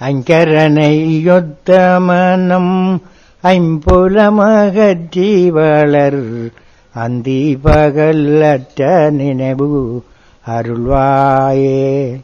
அங்கரணையொத்த மனம் ஐம்புலமகற்றி வளர் அந்தி பகல் அற்ற நினைவு அருள்வாயே.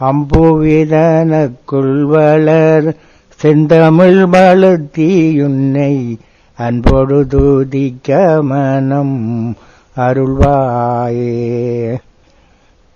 அம்புவிதனக்குள் வளர் செந்தமிழ் வளர்த்தியுன்னை அன்போடு தூதிக்க மனம் அருள்வாயே.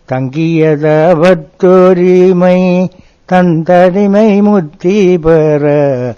தங்கியதவத்தொரிமை தந்தடிமை முத்தி பெற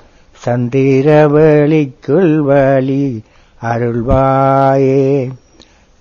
சந்திரவழிக்குள் வழி அருள்வாயே.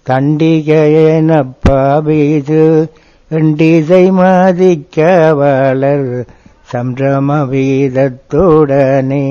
தண்டிகையன பவிது இண்டிசை மதிக்க வளர் சம்பிரம வீதத்துடனே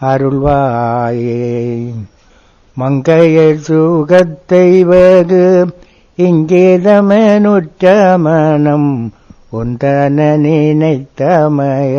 அருள்வாயே. மங்கைய சுகத்தை வகு இங்கேதமனுற்ற மனம் உந்தன நினைத்தமய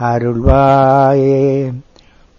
அருள்வாயே.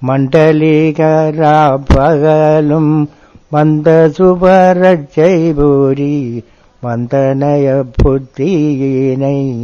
மண்டலிகரா பகலும் வந்த சுபரட்சை பூரி வந்தனய புத்தியினை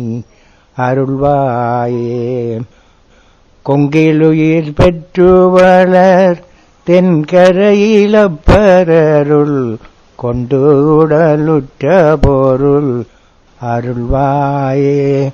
அருள்வாயே. கொங்கிலுயிர் பெற்று வளர் தென்கரையிலப்பரருள் கொண்டு உடலுற்ற பொருள் அருள்வாயே.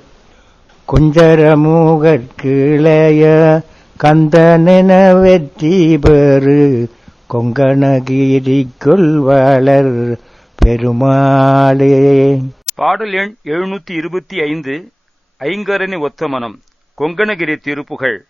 குஞ்சரமூகற்கிளைய கந்தனென வெற்றி பெறு கொங்கணகிரிக்குள் வளர் பெருமாளே. பாடல் எண் எழுநூத்தி இருபத்தி ஐந்து ஐங்கரணி ஒத்தமனம் கொங்கணகிரி திருப்புகழ்.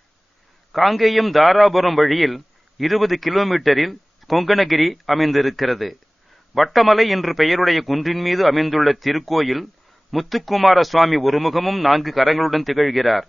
காங்கேயம் தாராபுரம் வழியில் இருபது கிலோமீட்டரில் கொங்கணகிரி அமைந்திருக்கிறது. வட்டமலை என்று பெயருடைய குன்றின் மீது அமைந்துள்ள திருக்கோயில் முத்துக்குமார சுவாமி ஒருமுகமும் நான்கு கரங்களுடன் திகழ்கிறார்.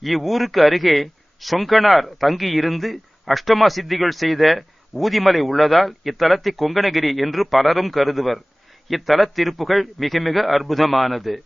இவ்வூருக்கு அருகே சொங்கனார் தங்கியிருந்து அஷ்டமா சித்திகள் செய்த ஊதிமலை உள்ளதால் இத்தலத்தை கொங்கணகிரி என்று பலரும் கருதுவர். இத்தலத்திருப்புகள் மிக மிக அற்புதமானது.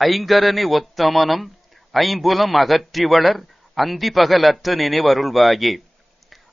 ஐங்கரணி ஒத்தமனம் ஐம்புலம் அகற்றிவளர் வளர் அந்திபகலற்ற நினைவருள்வாயே.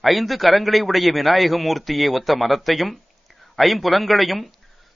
ஐந்து கரங்களை உடைய விநாயகமூர்த்தியை ஒத்த மரத்தையும் ஐம்புலன்களையும்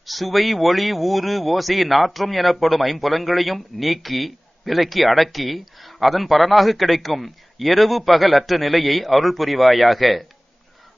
சுவை ஒளி ஊறு ஓசை நாற்றம் எனப்படும் ஐம்புலன்களையும் நீக்கி விலக்கி அடக்கி அதன் பலனாக கிடைக்கும் இரவு பகல் அற்ற நிலையை அருள் புரிவாயாக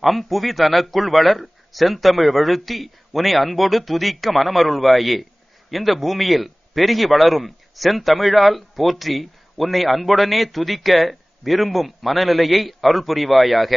அம்புவி தனக்குள் வளர் செந்தமிழ் வழுத்தி உன்னை அன்போடு துதிக்க மனமருள்வாயே. இந்த பூமியில் பெருகி வளரும் செந்தமிழால் போற்றி உன்னை அன்புடனே துதிக்க விரும்பும் மனநிலையை அருள் புரிவாயாக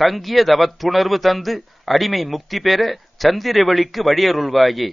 தங்கிய தவத்துணர்வு தந்து அடிமை முக்தி பெற சந்திரவெளிக்கு வழியருள்வாயே.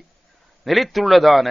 நிலைத்துள்ளதான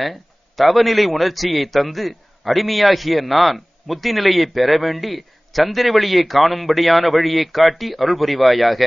தவநிலை உணர்ச்சியை தந்து அடிமையாகிய நான் முத்தி நிலையை பெற வேண்டி சந்திரவெளியை காணும்படியான வழியை காட்டி அருள் புரிவாயாக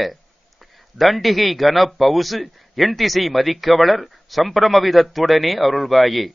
தண்டிகை கன பவுசு என் திசை மதிக்கவளர் சம்பிரமவிதத்துடனே அருள்வாயே.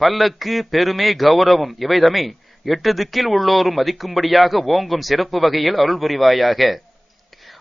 பல்லக்கு பெருமை கௌரவம் இவைதமே எட்டு திக்கில் உள்ளோரும் மதிக்கும்படியாக ஓங்கும் சிறப்பு வகையில் அருள் புரிவாயாக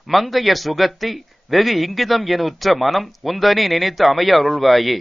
மங்கையர் சுகத்தை வெகு இங்கிதம் எனுற்ற மனம் உந்தனே நினைத்து அமைய அருள்வாயே.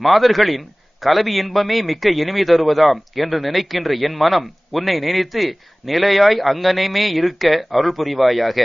மாதர்களின் கலவி இன்பமே மிக்க இனிமை தருவதாம் என்று நினைக்கின்ற என் மனம் உன்னை நினைத்து நிலையாய் அங்கனேமே இருக்க அருள் புரிவாயாக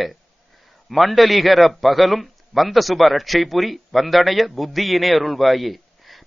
மண்டலிகர பகலும் வந்த சுப ரட்சை புரி வந்தடைய புத்தியினே அருள்வாயே.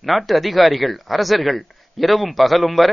நாட்டு அதிகாரிகள் அரசர்கள் இரவும் பகலும் வர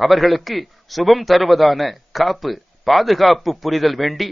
அவர்களுக்கு சுபம் தருவதான காப்பு பாதுகாப்பு புரிதல் வேண்டி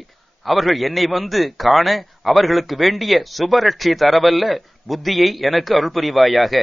அவர்கள் என்னை வந்து காண அவர்களுக்கு வேண்டிய சுபரட்சி தரவல்ல புத்தியை எனக்கு அருள் புரிவாயாக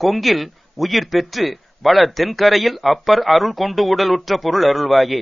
கொங்கில் உயிர் பெற்று வளர் தென்கரையில் அப்பர் அருள் கொண்டு உடலுற்ற பொருள் அருள்வாயே.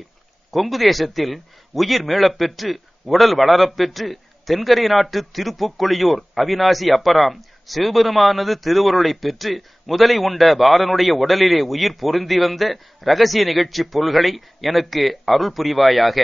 கொங்கு தேசத்தில் உயிர் மீளப்பெற்று உடல் வளரப்பெற்று தென்கரை நாட்டு திருப்புக்கொழியூர் அவிநாசி அப்பராம் சிவபெருமானது திருவருளை பெற்று முதலை உண்ட பாலனுடைய உடலிலே உயிர் பொருந்தி வந்த ரகசிய நிகழ்ச்சி பொருள்களை எனக்கு அருள் புரிவாயாக.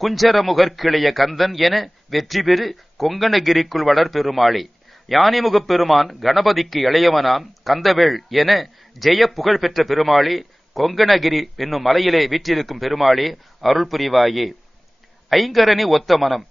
குஞ்சரமுகர் கிளைய கந்தன் என வெற்றி பெறு கொங்கணகிரிக்குள் வளர் பெருமாளே யானைமுகப் பெருமான் கணபதிக்கு இளையவனாம் கந்தவேள் என ஜெய புகழ் பெற்ற பெருமாளே கொங்கணகிரி என்னும் மலையிலே வீற்றிருக்கும் பெருமாளே அருள் புரிவாயே. ஐங்கரனி ஒத்த மனம்.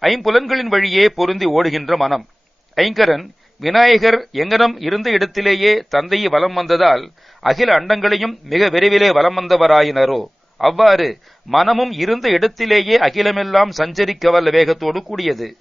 ஐம்புலன்களின் வழியே பொருந்தி ஓடுகின்ற மனம். ஐங்கரன் விநாயகர் எங்கனம் இருந்த இடத்திலேயே தந்தையை வலம் வந்ததால் அகில அண்டங்களையும் மிக விரைவிலே வலம் வந்தவராயினரோ. அவ்வாறு மனமும் இருந்த இடத்திலேயே அகிலமெல்லாம் சஞ்சரிக்க வல்ல வேகத்தோடு கூடியது.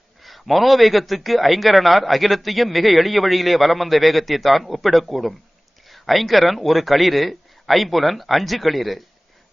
மனோவேகத்துக்கு ஐங்கரனார் அகிலத்தையும் மிக எளிய வழியிலே வலம் வந்த வேகத்தை தான் ஒப்பிடக்கூடும். ஐங்கரன் ஒரு களிறு ஐம்புலன் அஞ்சு களிறு.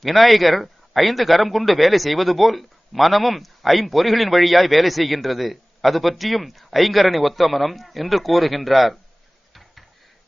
விநாயகர் ஐந்து கரம் கொண்டு வேலை செய்வது போல் மனமும் ஐம்பொறிகளின் வழியாய் வேலை செய்கின்றது. அது பற்றியும் ஐங்கரனை ஒத்த மனம் என்று கூறுகின்றார்.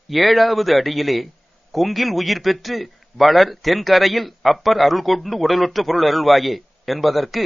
ஏழாவது அடியிலே கொங்கில் உயிர் பெற்று வளர் தென்கரையில் அப்பர் அருள் கொண்டு உடலுற்ற பொருள் அருள்வாயே என்பதற்கு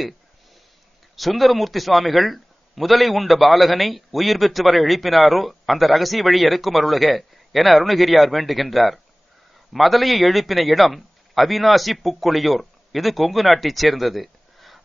சுந்தரமூர்த்தி சுவாமிகள் முதலை உண்ட பாலகனை உயிர் பெற்று வர எழுப்பினாரோ அந்த ரகசிய வழி இருக்கும் அருளுக என அருணகிரியார் வேண்டுகின்றார். மதலையை எழுப்பின இடம் அவினாசி புக்குளியோர் இது கொங்கு நாட்டைச் சேர்ந்தது.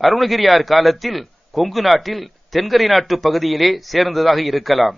அருணகிரியார் காலத்தில் கொங்கு நாட்டில் தென்கரை நாட்டு பகுதியிலே சேர்ந்ததாக இருக்கலாம்.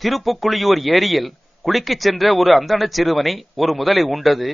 திருப்புக்குளியூர் ஏரியில் குளிக்கச் சென்ற ஒரு அந்தணச் சிறுவனை ஒரு முதலை உண்டது.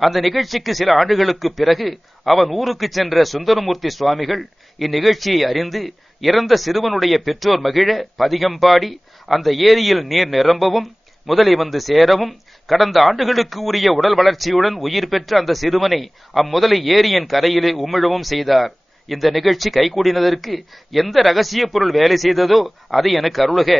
அந்த நிகழ்ச்சிக்கு சில ஆண்டுகளுக்கு பிறகு அவன் ஊருக்கு சென்ற சுந்தரமூர்த்தி சுவாமிகள் இந்நிகழ்ச்சியை அறிந்து இறந்த சிறுவனுடைய பெற்றோர் மகிழ பதிகம் பாடி அந்த ஏரியில் நீர் நிரம்பவும் முதலை வந்து சேரவும் கடந்த ஆண்டுகளுக்கு உரிய உடல் வளர்ச்சியுடன் உயிர் பெற்ற அந்த சிறுவனை அம்முதலை ஏரியின் கரையிலே உமிழவும் செய்தார். இந்த நிகழ்ச்சி கைகூடினதற்கு எந்த ரகசிய பொருள் வேலை செய்ததோ அதை எனக்கு அருளுக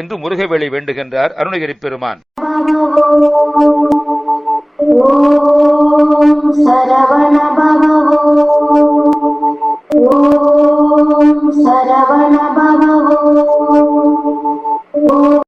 என்று முருகவேளை வேண்டுகின்றார் அருணகிரி பெருமான்.